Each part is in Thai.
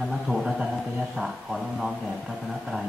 นมัสถุรัตนตยศะขอน้อมแด่พระรัตนตรัย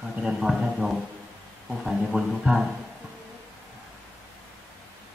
ก็จะเดินพรญาติโยมผู้ฝ่ายในบุญทุกท่าน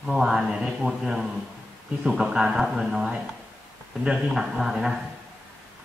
เมื่อวานเนี่ยได้พูดเรื่องที่สุกับการรับเงินน้อย เป็นเรื่องที่หนักมากเลยนะ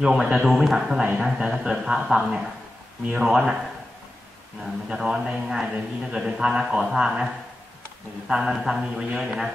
โยมอาจจะดูไม่หนักเท่าไหร่นะแต่ถ้าเกิดพระฟังเนี่ย มีร้อนอะนะมันจะร้อนได้ง่ายเลยที่ถ้าเกิดเป็นพระนักก่อสร้างนะหรือสร้างนั่นสร้างนี่ไว้เยอะเลยนะ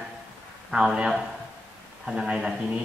เอาแล้วทำยังไงล่ะทีนี้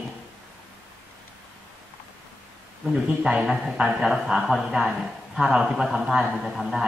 มันอยู่ที่ใจนะในการจะรักษาข้อนี้ได้เนี่ย ถ้าเราคิดว่าทำได้มันจะทำได้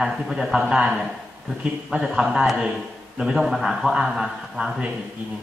การคิดว่าจะทำได้เนี่ย คือคิดว่าจะทำได้เลยโดยไม่ต้องมาหาข้ออ้างมาล้างตัวเองอีกทีนึง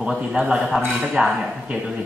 ปกติแล้วเราจะทำดีสักอย่างเนี่ยสังเกตดูสิ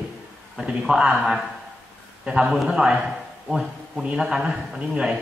มันจะมีข้ออ้างมา จะทำบุญสักหน่อย โอ้ยพรุ่งนี้แล้วกันนะวันนี้เหนื่อย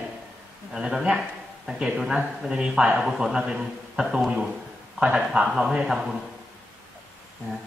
อะไรแบบเนี้ย สังเกตดูนะมันจะมีฝ่ายอกุศลมาเป็นศัตรูอยู่ คอยขัดขวางเราไม่ให้ทำบุญนะ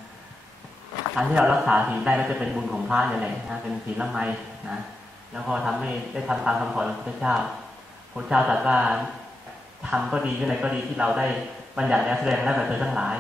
การที่เรารักษาศีลได้ก็จะเป็นบุญของพระนี่แหละนะเป็นศีลละไมนะแล้วก็ทำให้ได้ทำตามคำสอนของพระเจ้าพระเจ้าตรัสว่าทำก็ดีวินัยก็ดีที่เราได้บัญญัติแล้วแสดงแล้วแบบเธอทั้งหลาย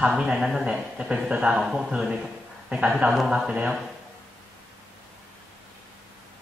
ทำวินัยนั้นนั่นแหละ จะเป็นสตาของพวกเธอในในการที่เราล่วงรับไปแล้ว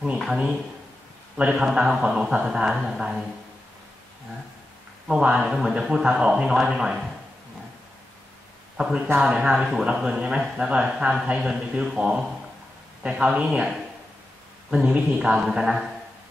นี่คราวนี้เราจะทำตามคำสอนของศาสดาอย่างไรนะเมื่อวานเนี่ยก็เหมือนจะพูดทางออกให้น้อยไปหน่อย ระพุทธเจ้าเนี่ยห้ามไปสู่รับเงินใช่ไหมแล้วก็ห้ามใช้เงินไปซื้อของ แต่คราวนี้เนี่ย มันมีวิธีการเหมือนกันนะ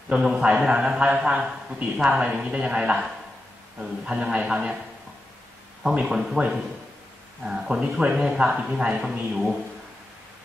โยมสงสัยไม่นานนั้นพระจะสร้างกุฏิสร้างอะไรอย่างนี้ได้ยังไงล่ะเออทำยังไงคราวเนี้ยต้องมีคนช่วยสิอ่าคนที่ช่วยไม่ให้พระผิดวินัยก็มีอยู่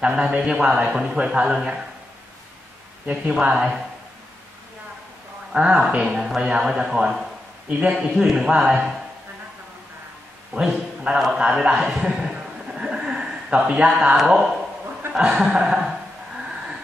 จำได้ไหมเรียกว่าอะไรคนที่ช่วยพระเรื่องเนี้ยเรียกที่ว่าอะไรอ้าวเก่งนะวิยาวัจกร อีกเรียกอีกชื่อหนึ่งว่าอะไร เฮ้ยคณะกรรมการไม่ได้ กับปิยาการบ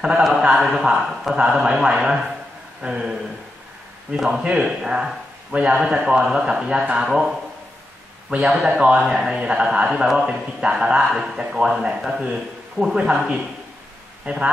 คณะกรรมการเป็นภาษาภาษาสมัยใหม่นะเออ มีสองชื่อนะวิยาวัจกรแล้วกับปิยาการบวิยาวัจกรเนี่ยในหลักคาถาที่แปลว่าเป็นกิจจาระหรือกิจกรแหละก็คือผู้ช่วยทำกิจให้พระ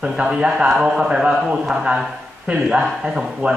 ส่วนกับปิยาการบก็แปลว่าผู้ทำการช่วยเหลือให้สมควร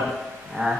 นะ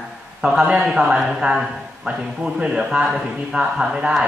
สองคำนี้มีความหมายเหมือนกันหมายถึงผู้ช่วยเหลือพระในสิ่งที่พระทำไม่ได้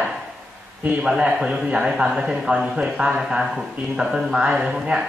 ที่วันแรกคยยกตัวอย่างให้ฟังก็เช่นกรณีช่วยพระในการขุดดินตัดต้นไม้อะไรพวกเนี้ย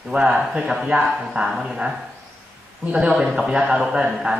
หรือว่าช่วยกับปิยะต่างๆพวกนี้นะนี่ก็เรียกว่าเป็นกับปิยะการลบได้เหมือนกัน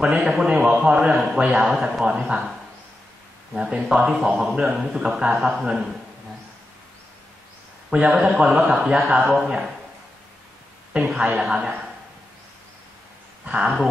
วันนี้จะพูดในหัวข้อเรื่องวิยาวัจกรให้ฟังนะเป็นตอนที่สองของเรื่องที่สุกับการรับเงินนะวิยาวัจกรว่ากับปิยะการลบเนี่ย เป็นใครล่ะครับเนี่ย ถามดู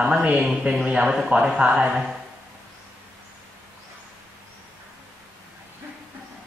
ามเณรเป็นวิยาวัจกรให้พระได้ไหม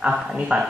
อะอันนี้ก่อน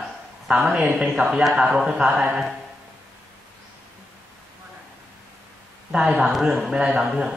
สามเณรเป็นกับปิยาการบให้พระได้ไหมได้บางเรื่องไม่ได้บางเรื่อง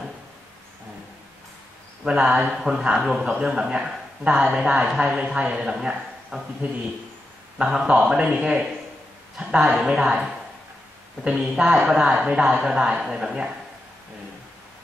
เวลาคนถามรวมกับเรื่องแบบเนี้ย ได้ไม่ได้ใช่ไม่ใช่อะไรแบบเนี้ยต้องคิดให้ดีบางคำตอบไม่ได้มีแค่ได้หรือไม่ได้ มันจะมีได้ก็ได้ไม่ได้ก็ได้อะไรแบบเนี้ย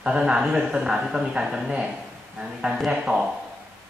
ศาสนาที่เป็นศาสนาที่ต้องมีการจำแนกนะมีการแยกตอบ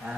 นะ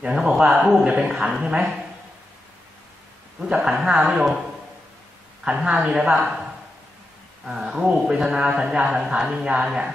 อย่างเขาบอกว่ารูปเนี่ยเป็นขันใช่ไหมรู้จักขันห้าไหมโยมขันห้ามีอะไรบ้างรูปเวทนาสัญญาสังขารวิญญาณเนี่ย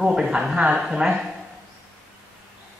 รูปเป็นขันห้าใช่ไหม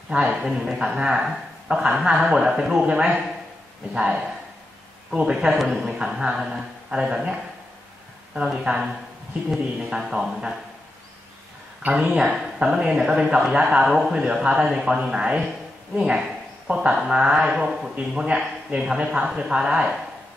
ใช่เป็นหนึ่งในขันห้าแล้วขันห้าทั้งหมดเป็นรูปใช่ไหมไม่ใช่ รูปเป็นแค่ส่วนหนึ่งในขันห้าเท่านั้นอะไรแบบเนี้ยถ้าเรามีการ คิดให้ดีในการตอบเหมือนกันคราวนี้เนี่ยสามเณรเนี่ยก็เป็นกัปปิยะการกช่วยเหลือพระได้ในกรณีไหน นี่ไง พวกตัดไม้ พวกขุดดินพวกเนี้ยเรียนทำให้พระช่วยพระได้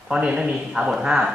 เพราะเรียนไม่มีขาบทห้าม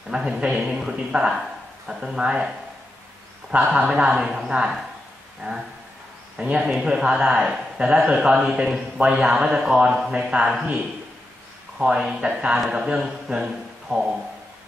แต่มาเห็นเคยเห็นเรียนขุดดินปะล่ะตัดต้นไม้อะพระทำไม่ได้เรียนทำได้นะอย่างเงี้ยเรียนช่วยพระได้ แต่ถ้าเกิดกรณีเป็นบอยาวัจกรในการที่คอยจัดการเกี่ยวกับเรื่องเงินทอง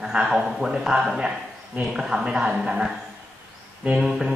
นะหาของสมควรในพระแบบเนี้ย เนนก็ทำไม่ได้เหมือนกันนะเนนเป็น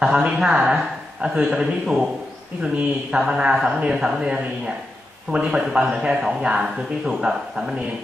สถามิกห้านะก็คือจะเป็นพิสูจพิสูนีสามนาสามเณรสามเณรีเนี่ยทุกวันนี้ปัจจุบันเหลือแค่สองอย่าง คือพิสูจกับสามเณร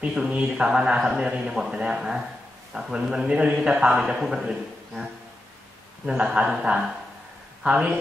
พิสูนีสามนาสามเณรีหมดไปแล้วนะส่วนวันนี้เราจะฟังหรือจะพูดคนอื่นนะเรื่องหลักฐานต่างๆคราวนี้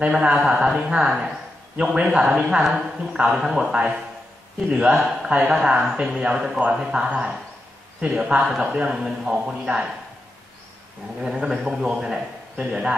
ในมนาสาสามิห้าเนี่ย ยกเว้นสาสามิห้าทั้งที่กล่าวไปทั้งหมดไป ที่เหลือใครก็ตามเป็นวิยาวัจกรให้พระได้ ช่วยเหลือพระเกี่ยวกับเรื่องเงินทองพวกนี้ได้ดังนั้นก็เป็นพวกโยมนี่แหละช่วยเหลือได้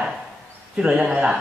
ช่วยเหลือยังไงล่ะ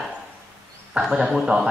ก็จะพูดต่อไป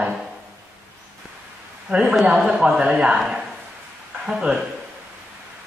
แล้วที่ปัญญาวัจกรแต่ละอย่างเนี่ย ถ้าเกิด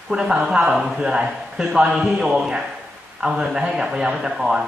พูดให้ฟังภาพแบบมันคืออะไร คือกรณีที่โยมเนี่ย เอาเงินไปให้กับปัญญาวัจกร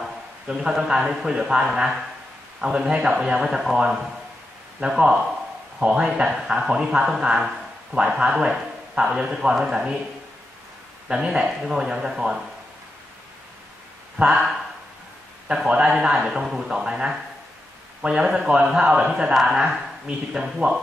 โยมที่เขาต้องการให้ช่วยเหลือพระนะเอาเงินไปให้กับปัญญาวัจกร แล้วก็ขอให้จัดหาของที่พระต้องการถวายพระด้วยฝากปัญญาวัจกรไว้แบบนี้ แบบนี้แหละเรียกว่าปัญญาวัจกรพระจะขอได้ไม่ได้เดี๋ยวต้องดูต่อไปนะวัยวัจกรถ้าเอาแบบพิจารณานะมีสิบจำพวก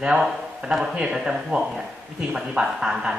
แล้วแต่ละประเภทแต่จำพวกเนี่ย วิธีปฏิบัติต่างกัน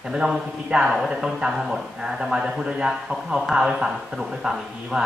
แต่ไม่ต้องคิดยากหรอกว่าจะต้องจำทั้งหมดนะจะมาจะพูดระยะเขาเข้าข้าวให้ฟังสรุปให้ฟังอีกทีว่า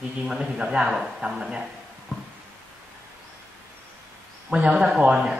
จริงๆมันไม่ถึงกับยากหรอกจำแบบเนี้ยไวยาวัจกรเนี่ย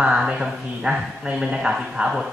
มาในคัมภีร์นะในเมณฑกะสิกขาบท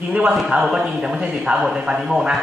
จริงเรียกว่าสิกขาบทก็จริงแต่ไม่ใช่สิกขาบทในปาฏิโมกข์นะ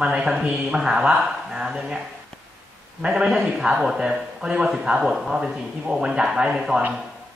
มาในคัมภีร์มหาวรรคนะเรื่องเนี้ยแม้จะไม่ใช่สิกขาบทแต่ก็เรียกว่าสิกขาบทเพราะเป็นสิ่งที่พระองค์บัญญัติไว้ในตอน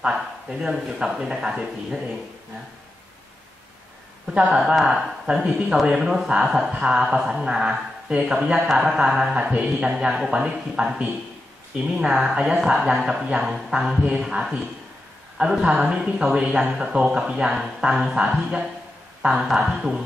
ตรัสในเรื่องเกี่ยวกับเมณฑกะเศรษฐีนั่นเองนะพระเจ้าตรัสว่าสันติ ภิกขะเว มะนุสสา สัทธา ปะสันนาเตกัปปิยะการะกานังหัตเถหิรัญญังอุปะนิกขิปันติอิมินาอัยยัสสะยังกัปปิยังตังเทถาติ อะนุชานามิ ภิกขะเวยัง ตะโตกัปปิยังตังสาทิยะ ตังสาทิตุง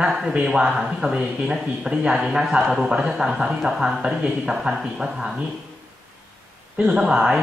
นะ ตเววาหัง ภิกขะเวเกนะจิ ปะริยาเยนะชาตะรูปะระชะตังสาทิตัพพัง ปะริเยสิตัพพันติวะทามิ ภิกษุทั้งหลาย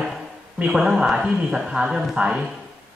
มีคนทั้งหลายที่มีศรัทธาเลื่อมใส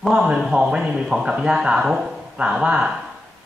มอบเงินทองไว้ในมือของกัปปิยการกกล่าวว่า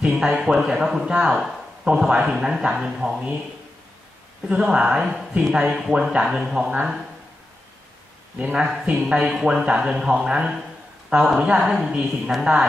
สิ่งใดควรแก่พระคุณเจ้าจงถวายสิ่งนั้นจากเงินทองนี้ที่สุดทั้งหลาย สิ่งใดควรจากเงินทองนั้นเนี่ยนะ สิ่งใดควรจากเงินทองนั้น เราอนุญาตให้ยินดีสิ่งนั้นได้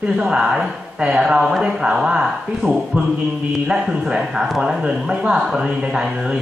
ที่สุดทั้งหลาย แต่เราไม่ได้กล่าวว่าพิสูจพึงยินดี และพึงแสวงหาทองและเงิน ไม่ว่ากรณีใด ๆ เลย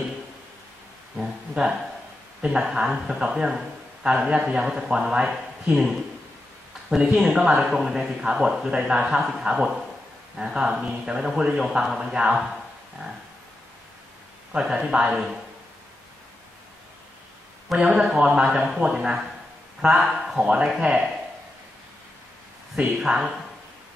นะนี่ก็เป็นหลักฐานเกี่ยวกับเรื่องการอนุญาตยาวัจกรไว้ที่หนึ่งส่วนในที่หนึ่งก็มาโดยตรงในสิกขาบทคือในราชาสิกขาบทนะก็มีแต่ไม่ต้องพูดให้โยมฟังมันยาวนะก็จะอธิบายเลยพยาวัจกรบางจำพวกเนี่ยนะพระขอได้แค่สี่ครั้ง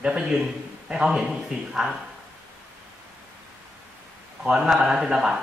เดี๋ยวไปยืนให้เขาเห็นอีกสี่ครั้ง ขอมากกว่านั้นเป็นระบัด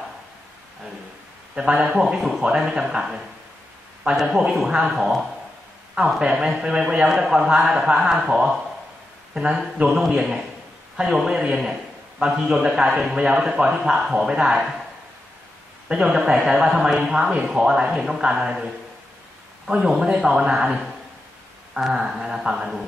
แต่บางจำพวกพิสูจขอได้ไม่จำกัดเลยบางจำพวกพิสูจห้ามขออ้าวแปลกไหมเป็นวิยาวัจกรพระนะแต่พระห้ามขอฉะนั้นโยมต้องเรียนไง ถ้าโยมไม่เรียนเนี่ย บางทีโยมจะกลายเป็นวิยาวัจกรที่พระขอไม่ได้ แล้วโยมจะแปลกใจว่าทำไมพระไม่เห็นขออะไรไม่เห็นต้องการอะไรเลย ก็โยมไม่ได้ภาวนานี่อ่างั้นเราฟังกันดู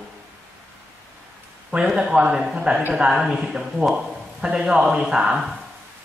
วิยาวัจกรเนี่ยท่านแบบพิจารณามีสิบจำพวก ถ้าจะย่อก็มีสาม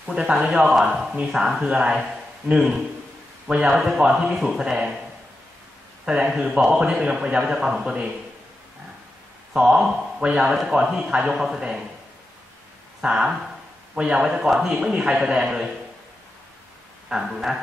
พูดจะฟังย่อก่อน มีสามคืออะไรหนึ่งวิยาวัจกรที่พิสูจน์แสดง แสดงคือบอกว่าคนนี้เป็นวิยาวัจกรของตัวเองสองวิยาวัจกรที่ทายกเขาแสดงสามวิยาวัจกรที่ไม่มีใครแสดงเลย อ่านดูนะ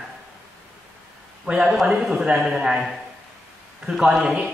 วิยาวัจกรที่พิสูจน์แสดงเป็นยังไง คือกรณีอย่างนี้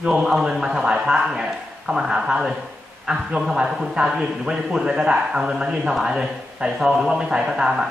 โยมเอาเงินมาถวายพระเนี่ย เข้ามาหาพระเลยอะโยมถวายพระคุณเจ้ายื่นหรือว่าจะพูดอะไรก็ได้เอาเงินมายื่นถวายเลย ใส่ซองหรือว่าไม่ใส่ก็ตามอะ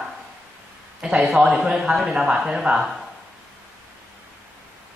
ไอ้ใส่ซองเนี่ยช่วยให้พระไม่เป็นอาบัติใช่หรือเปล่า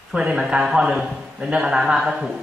ช่วยได้เหมือนกันข้อหนึ่งในเรื่องอนามาตก็ถูก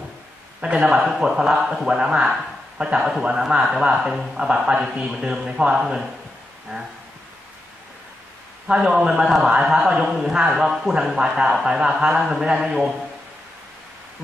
ไม่เป็นอาบัติทุกกฎเพราะรับวัตถุอนามาเพราะจับวัตถุอนามาแต่ว่าเป็นอาบัติปาจิตีเหมือนเดิมในข้อรับเงินนะถ้าโยมเอาเงินมาถวายพระก็ยกมือห้าหรือว่าพูดทางวาจาออกไปว่าพระรับเงินไม่ได้นะโยม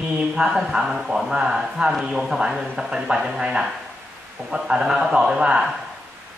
มีพระท่านถามมันก่อนว่า ถ้ามีโยมถวายเงินจะปฏิบัติยังไงล่ะ ผมก็อาตมาก็ตอบไปว่า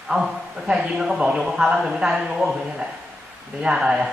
เอ้าก็แค่ยิ้มแล้วก็บอกโยมว่าพระรับเงินไม่ได้นะโยมแค่นี้แหละจะยากอะไรอะ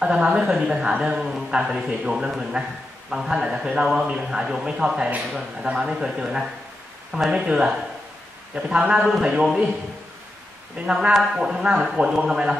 อาตมาไม่เคยมีปัญหาเรื่องการปฏิเสธโยมเรื่องเงินนะบางท่านอาจจะเคยเล่าว่ามีปัญหาโยมไม่ชอบใจอะไรเป็นต้นอาตมาไม่เคยเจอนะทำไมไม่เจออะอย่าไปทำหน้าบึ้งใส่โยมดิเป็นทำหน้าโกรธทำหน้าเหมือนโกรธโยมทำไมล่ะ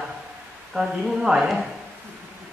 ก็ยิ้มหน่อยเนี่ย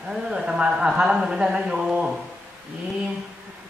เอออาตมาอ่าพระรับเงินไม่ได้นะโยม ยิ้ม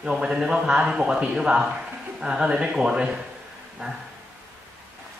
โยมมันจะนึกว่าพระนี่ปกติหรือเปล่าอ่าก็เลยไม่โกรธเลยนะ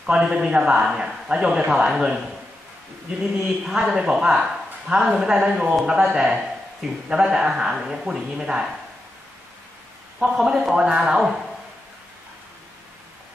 กรณีเป็นบิณฑบาตเนี่ยแล้วโยมจะถวายเงินอยู่ดีๆพระจะไปบอกว่าพระรับเงินไม่ได้นะโยมรับได้แต่สิ่งรับได้แต่อาหารอย่างเงี้ยพูดอย่างนี้ไม่ได้ เพราะเขาไม่ได้ภาวนาเรา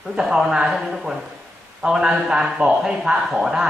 รู้จักภาวนาใช่ไหมทุกคนภาวนาคือการบอกให้พระขอได้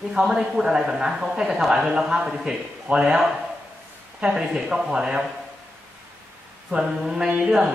นี่เขาไม่ได้พูดอะไรแบบนั้นเขาแค่จะถวายเงินแล้วพระปฏิเสธพอแล้ว แค่ปฏิเสธก็พอแล้ว ส่วนในเรื่อง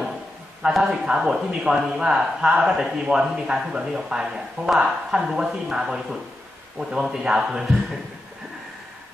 ราชาสิกขาบทที่มีกรณีว่าพระรับแต่จีวรที่มีการพูดแบบนี้ออกไปเนี่ยเพราะว่าท่านรู้ว่าที่มาบริสุทธิ์โอ้แต่ว่ามันจะยาวเกิน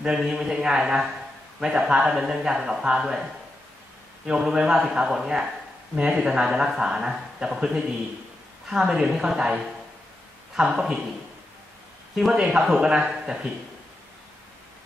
เรื่องนี้ไม่ใช่ง่ายนะแม้แต่พระก็เป็นเรื่องยากสำหรับพระด้วยโยมรู้ไหมว่าสิกขาบทเนี่ยแม้จิตนาจะรักษานะจะประพฤติให้ดี ถ้าไม่เรียนให้เข้าใจทำก็ผิดอีกคิดว่าตัวเองทำถูกกันนะแต่ผิด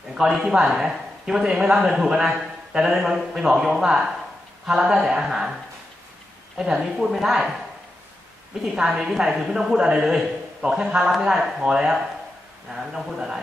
อย่างกรณีที่บ้านนะ คิดว่าตัวเองไม่รับเงินถูกกันนะ แต่เราเลยไปบอกโยมว่าพารับได้แต่อาหารไอ้แบบนี้พูดไม่ได้ วิธีการในวินัยคือไม่ต้องพูดอะไรเลย บอกแค่พารับไม่ได้พอแล้วนะไม่ต้องพูดอะไร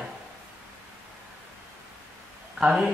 คราวนี้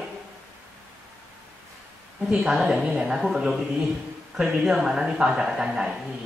วิธีการก็อย่างนี้แหละนะพูดกับโยมดีๆเคยมีเรื่องมานะที่ฟังจากอาจารย์ใหญ่ที่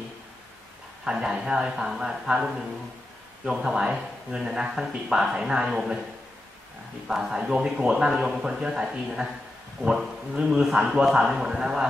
ท่านใหญ่ให้เราให้ฟังว่าพระรูปหนึ่งโยมถวายเงินนะนะท่านปิดปากใส่หน้าโยมเลย ปิดปากใส่โยมที่โกรธมากโยมเป็นคนเชื่อสายจีนนะนะโกรธมือมือสั่นตัวสั่นไปหมดนะนะว่า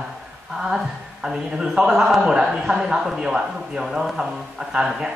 อันนี้คือเขาก็รับมาหมดอะมีท่านไม่รับคนเดียวอะลูกเดียวแล้วทำอาการแบบเนี้ย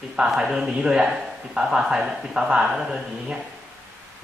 ปิดปากใส่เดินหนีเลยอะปิดปากปากใส่ปิดปากปาแล้วก็เดินหนีอย่างเงี้ย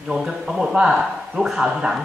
โยมจะปรากฏว่ารู้ข่าวทีหลัง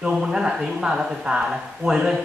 โยมคนนั้นอะอายุมากแล้วเป็นตานะป่วยเลย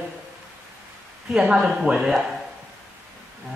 เครียดมากจนป่วยเลยอะนะ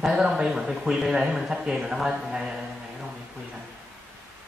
ดังนั้นก็ต้องไปเหมือนไปคุยไปอะไรให้มันชัดเจนนะว่ายังไงอะไร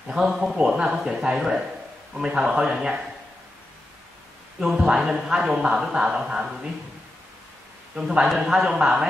แต่เขาเขาโกรธมากเขาเสียใจด้วยมันไม่ทำกับเขาอย่างเนี้ยโยมถวายเงินพระโยมบาปหรือเปล่าลองถามดูดิโยมถวายเงินพระโยมบาปไหม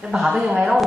จะบาปได้ยังไงเล่า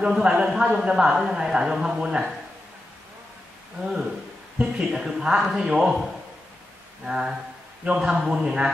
โยมถวายเงินพระโยมจะบาปได้ยังไงล่ะโยมทำบุญน่ะ เออ ที่ผิดอะคือพระไม่ใช่โยมนะโยมทำบุญอย่างนะ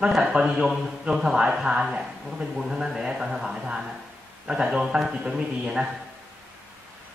นอกจากกรณีโยมโยมถวายทานเนี่ยมันก็เป็นบุญทั้งนั้นแหละตอนถวายทานนะนอกจากโยมตั้งจิตเป็นไม่ดีนะ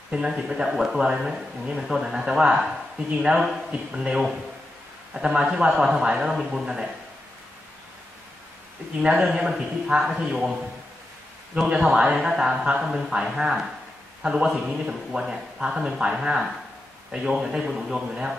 เช่นนั้นจิตก็จะอวดตัวอะไรไหมอย่างนี้เป็นต้นนะแต่ว่าจริงๆแล้วจิตมันเร็วอาตมาคิดว่าตอนถวายแล้วต้องมีบุญนั่นแหละจริงๆแล้วเรื่องนี้มันผิดที่พระไม่ใช่โยมโยมจะถวายอะไรก็ตามพระต้องเป็นฝ่ายห้าม ถ้ารู้ว่าสิ่งนี้ไม่สมควรเนี่ยพระต้องเป็นฝ่ายห้าม แต่โยมอยากได้บุญของโยมอยู่แล้ว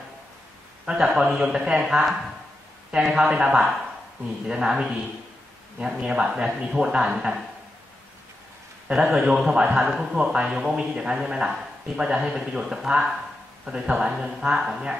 นอกจากกรณีโยมจะแกล้งพระแกล้งพระเป็นอาบัตินี่เจตนาไม่ดีเนี่ยมีอาบัติแบบมีโทษได้เหมือนกัน แต่ถ้าเกิดโยมถวายทานทั่วไปโยมก็ไม่คิดอย่างนั้นใช่ไหมล่ะที่ว่าจะให้เป็นประโยชน์กับพระก็เลยถวายเงินพระแบบเนี้ย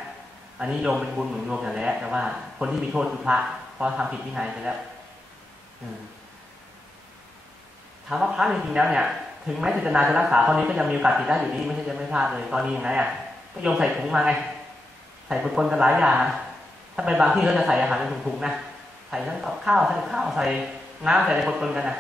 อันนี้โยมเป็นบุญของโยมอย่างแล้วแต่ว่าคนที่มีโทษคือพระเพราะทำผิดที่ไหนไปแล้วถามว่าพระจริงๆแล้วเนี่ยถึงแม้เจตนาจะรักษาคนนี้ก็ยังมีโอกาสติดได้อยู่ดีไม่ใช่จะไม่พลาดเลยตอนนี้ยังไงอะก็โยมใส่ถุงมาไง ใส่ปนกันหลายอย่างถ้าไปบางที่เขาจะใส่อาหารในถุงๆนะใส่ทั้งกับข้าวใส่ข้าวใส่น้ำใส่ในปนๆกันนะ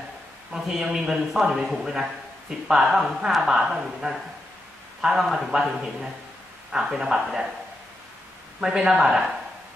บางทียังมีเงินซ่อนอยู่ในถุงเลยนะสิบบาทบ้างห้าบาทบ้างอยู่นั่นท้ายเรามาถึงบ้านถึงเห็นนะอะเป็นอาบัติไปแล้วไม่เป็นอาบัติอะ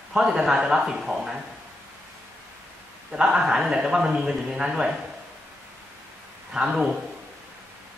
เพราะเจตนาจะรับสิ่งของนั้นจะรับอาหารนี่แหละแต่ว่ามันมีเงินอยู่ในนั้นด้วย ถามดู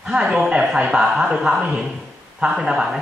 ถ้าโยมแอบใส่บาตรพระโดยพระไม่เห็นพระเป็นอาบัติไหม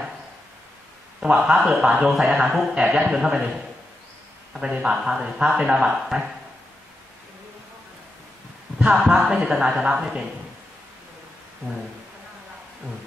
จังหวะพระเปิดบาตรโยมใส่อาหารปุ๊บแอบยัดเงินเข้าไปเลยเข้าไปในบาตรพระเลยพระเป็นอาบัติไหมาพระไม่เจตนาจะรับไม่เป็น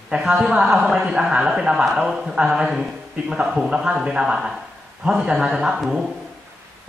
แต่คราวที่ว่าเอาทำไมติดอาหารแล้วเป็นอาบัติแล้วทำไมถึงติดมากับถุงแล้วพระถึงเป็นอาบัติอะเพราะเจตนาจะรับรู้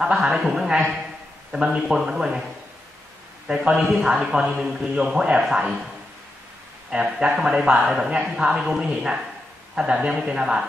รับอาหารในถุงนั่นไง แต่มันมีคนมาด้วยไง แต่กรณีที่ถามอีกกรณีหนึ่งคือโยมเขาแอบใส่ แอบยัดเข้ามาในบาตรอะไรแบบเนี้ยที่พระไม่รู้ไม่เห็นอะ ถ้าแบบนี้ไม่เป็นอาบัติ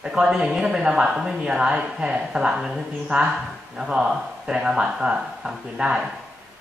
แต่กรณีอย่างนี้ถ้าเป็นอาบัติก็ไม่มีอะไรแค่สละเงินทิ้งซะ แล้วก็แสดงอาบัติก็ทำคืนได้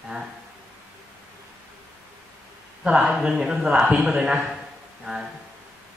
นะสละเงินเนี่ยก็คือสละทิ้งไปเลยนะ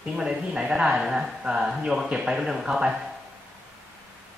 ทิ้งมาในที่ไหนก็ได้นะที่โยมมาเก็บไปเรื่องของเขาไป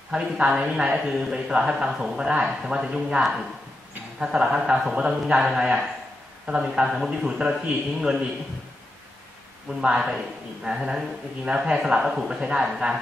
ถ้าวิธีการในวินัยก็คือไปสละท่านกลางสงฆ์ก็ได้ แต่ว่าจะยุ่งยากอีกถ้าสละท่านกลางสงฆ์ก็ต้องยุ่งยากยังไงอะถ้าเรามีการสมมติที่ถูกเจ้าหน้าที่ทิ้งเงินอีกบุญบายไปอีกนะฉะนั้นจริงๆแล้วแค่สลับวัตถุก็ใช้ได้เหมือนกัน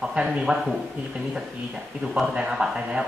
พอแค่ไม่มีวัตถุที่เป็นนิสกีเนี่ยที่ถูกต้องแสดงอาบัติได้แล้ว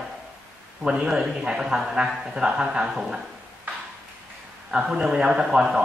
วันนี้ก็เลยไม่มีใครก็ทำนนะในสลับท่ามกลางสงฆ์อะพูดเรื่องวิญญาณวัจกรต่อ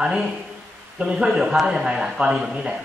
อันนี้จะมีช่วยเหลือพระได้ยังไงล่ะกรณีแบบนี้แหละ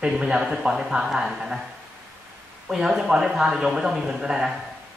เป็นวิญญาณวัจกรได้พระได้เหมือนกันนะวิญญาณวัจกรได้พระเนี่ยโยมไม่ต้องมีเงินก็ได้นะ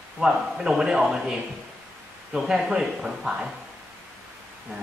เพราะว่าไม่ลงไม่ได้ออกเงินเองโยมแค่ช่วยขนขวายนะ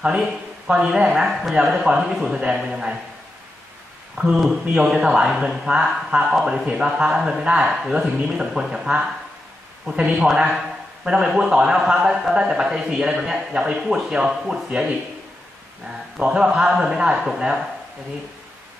คราวนี้กรณีแรกนะวิญญาณวัจกรที่พิสูจน์แสดงเป็นยังไง คือนิยมจะถวายเงินพระ พระก็ปฏิเสธว่าพระรับเงินไม่ได้ หรือว่าสิ่งนี้ไม่สมควรแก่พระพูดแค่นี้พอนะ ไม่ต้องไปพูดต่อนะพระได้ได้แต่ปัจจัยสี่อะไรแบบนี้อย่าไปพูดเชียวพูดเสียอีกนะบอกแค่ว่าพระรับเงินไม่ได้จบแล้วทีนี้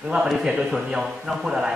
หรือว่าปฏิเสธโดยส่วนเดียวไม่ต้องพูดอะไร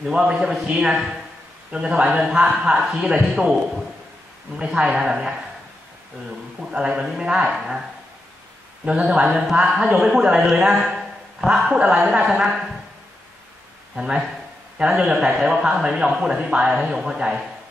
หรือว่าไม่ใช่ไปชี้นะโยมจะถวายเงินพระพระชี้อะไรที่ตู้ไม่ใช่นะแบบเนี้ยเออพูดอะไรแบบนี้ไม่ได้นะ โยมจะถวายเงินพระ ถ้าโยมไม่พูดอะไรเลยนะ พระพูดอะไรไม่ได้ทั้งนั้นเห็นไหมฉะนั้นโยมอย่าแปลกใจว่าพระทำไมไม่ยอมพูดอธิบายอะไรให้โยมเข้าใจ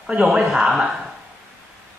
ก็โยมไม่ถามอะ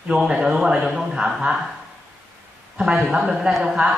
โยมอยากจะรู้อะไรโยมต้องถามพระทำไมถึงรับเงินไม่ได้เจ้าคะ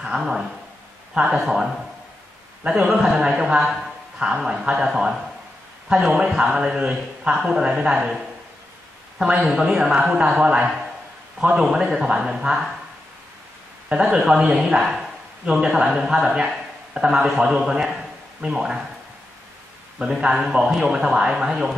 ถามหน่อย พระจะสอน แล้วโยมต้องทำยังไงเจ้าคะ ถามหน่อยพระจะสอน ถ้าโยมไม่ถามอะไรเลย พระพูดอะไรไม่ได้เลยทำไมถึงตอนนี้อามาพูดได้เพราะอะไร เพราะโยมไม่ได้จะถวายเงินพระ แต่ถ้าเกิดกรณีอย่างนี้แหละโยมจะถวายเงินพระแบบเนี้ยอาตมาไปสอนโยมตัวเนี้ย ไม่เหมาะนะเหมือนเป็นการบอกให้โยมมาถวายมาให้โยม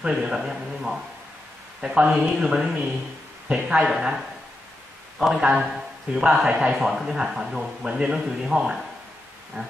ช่วยเหลือแบบเนี้ยมันไม่เหมาะ แต่กรณีนี้คือมันไม่มีเหตุไข้แบบนั้น ก็เป็นการถือว่าใส่ใจสอนขึ้นหัดสอนโยมเหมือนเรียนหนังสือในห้องน่ะนะ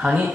คราวนี้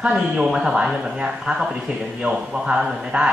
ถ้ามีโยมมาถวายเงินแบบเนี้ยพระก็ปฏิเสธอย่างเดียวว่าพระรับเงินไม่ได้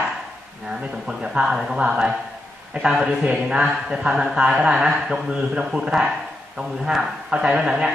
นะไม่สมควรแก่พระอะไรก็ว่าไปไอการปฏิเสธเนี่ยนะจะทำทางกายก็ได้นะยกมือไม่ต้องพูดก็ได้ ยกมือห้ามเข้าใจไหมแบบเนี้ย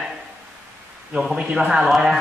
โยมเขาไม่คิดว่าห้าร้อยนะ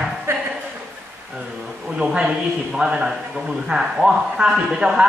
เออโยมให้มายี่สิบน้อยไปหน่อยยกมือห้าอ๋อห้าสิบเป็นเจ้าพระ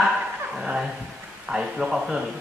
อะไรใส่ยกเอาเพิ่มอีก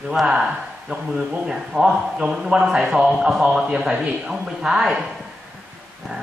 หรือว่ายกมือปุ๊บเนี่ยอ๋อโยมนึกว่าต้องใส่ซองเอาซองมาเตรียมใส่พี่อีกเอ้าไม่ใช่นะ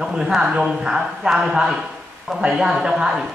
ยกมือห้ามโยมหาย่าไม่พระอีกต้องใส่ย่ามเป็นเจ้าพระอีก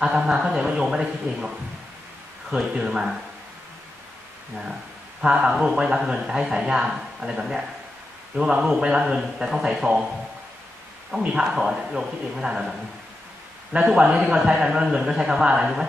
อาตมาเข้าใจว่าโยมไม่ได้คิดเองหรอก เคยเจอมานะ พระบางรูปไม่รับเงินจะให้ส่ย่ามอะไรแบบเนี้ยหรือว่าบางรูปไม่รับเงิน แต่ต้องใส่ซองต้องมีพระสอนเนี่ยโยมคิดเองไม่ได้แบบนี้นแล้วทุกวันนี้ที่เขาใช้กันเรื่องเงินก็ใช้คำว่าอะไรรู้ไหม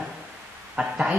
ปัจจัย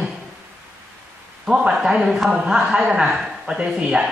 เพราะปัจจัยเป็นคำของพระใช้กันนะปัจจัยสี่อะ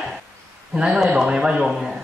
ฉะนั้นก็เลยบอกเลยว่าโยมเนี่ย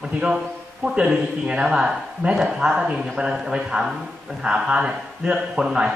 บางทีก็พูดเตือนจริงๆนะว่า แม้แต่พระก็จริงเนี่ยเวลาไปถามปัญหาพระเนี่ย เลือกคนหน่อย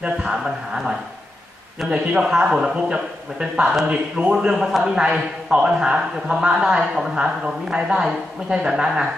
เลือกถามปัญหาหน่อย ยมอย่าคิดว่าพระบทแล้วปุ๊บจะเป็นปากบัณฑิตรู้เรื่องพระธรรมวินัยตอบปัญหาเกี่ยวกับธรรมะได้ตอบปัญหาเกี่ยวกับวินัยได้ ไม่ใช่แบบนั้นนะ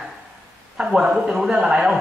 ถ้าบวชแล้วปุ๊บจะรู้เรื่องอะไรแล้ว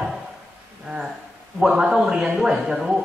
บวชมาต้องเรียนด้วยจะรู้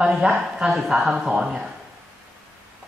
ปริยัติการศึกษาคำสอนเนี่ย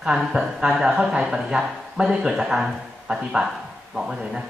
การการจะเข้าใจปริยัติไม่ได้เกิดจากการปฏิบัติบอกไว้เลยนะ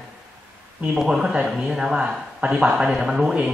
มีบางคนเข้าใจแบบนี้นะว่า ปฏิบัติไปเนี่ยแต่มันรู้เอง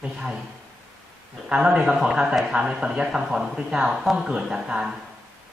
ไม่ใช่ การเล่าเรียนคำสอนการแตกฉานในปริยัติคำสอนของพระพุทธเจ้าต้องเกิดจากการ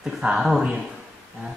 ศึกษาเราเรียนนะ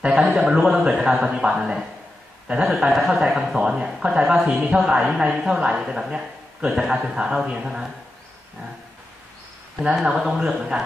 แต่การที่จะบรรลุก็ต้องเกิดจากการปฏิบัตินั่นแหละ แต่ถ้าเกิดการจะเข้าใจคำสอนเนี่ยเข้าใจว่าสีมีเท่าไหร่ในมีเท่าไหร่อะไรแบบเนี้ยเกิดจากการศึกษาเราเรียนเท่านั้นนะเพราะฉะนั้นเราก็ต้องเลือกเหมือนกัน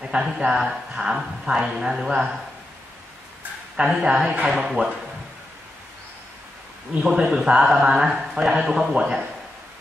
ในการที่จะถามใครนะหรือว่า การที่จะให้ใครมาบวชมีคนเคยปรึกษาอาตมานะเขาอยากให้ลูกเขาบวชเนี่ย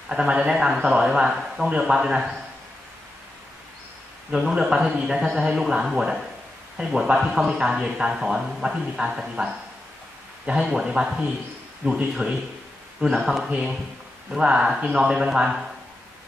อาตมาจะแนะนำตลอดเลยว่า ต้องเลือกวัดด้วยนะโยมต้องเลือกวัดให้ดีนะถ้าจะให้ลูกหลานบวชอะ ให้บวชวัดที่เขามีการเรียนการสอนวัดที่มีการปฏิบัติอย่าให้บวชในวัดที่อยู่เฉยๆดูหนังฟังเพลง หรือว่ากินนอนไปวัน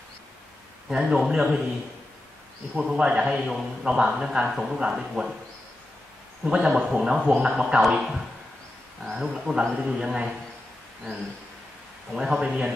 ๆฉะนั้นโยมเลือกให้ดีนี่พูดเพราะว่าอยากให้โยมระวังเรื่องการส่งลูกหลานไปบวชถึงว่าจะหมดห่วงนะห่วงหนักกว่าเก่าอีกลูกลูกหลานจะอยู่ยังไงผมให้เขาไปเรียน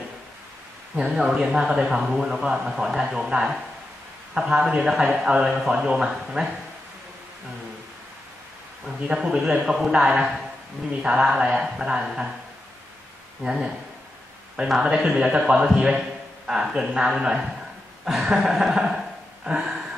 อย่างนั้นเราเรียนมากก็ได้ความรู้แล้วก็มาสอนญาติโยมได้ ถ้าพระไม่เรียนแล้วใครเอาอะไรมาสอนโยมอะเห็นไหมบางทีถ้าพูดไปเรื่อยก็พูดได้นะไม่มีสาระอะไรอะก็ได้เหมือนกันงั้นเนี่ย ไปมาไม่ได้ขึ้นไปแล้วจะก่อนสักทีไว้อ่า เกินน้ำไปหน่อย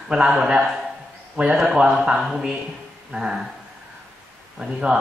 เวลาหมดแล้ววิทยากรฟังพรุ่งนี้นะฮะวันนี้ก็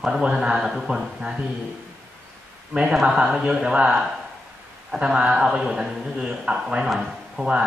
ขออนุโมทนากับทุกคนนะที่ แม้จะมาฟังไม่เยอะแต่ว่า อาตมาเอาประโยชน์อันหนึ่งก็คืออัดไว้หน่อย เพราะว่า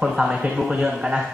คนฟังในเฟซบุ๊กก็เยอะเหมือนกันนะ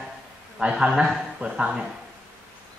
หลายพันนะเปิดฟังเนี่ย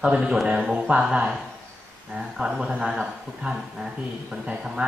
ก็เป็นประโยชน์ในวงกว้างได้นะขออนุโมทนากับทุกท่านนะที่สนใจธรรมะ